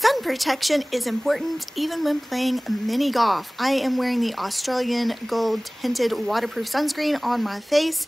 Sun protection is important even when playing mini golf. I am wearing the Australian gold tinted waterproof sunscreen on my face,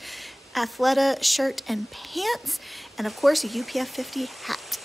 Athleta shirt and pants, and of course a UPF 50 hat.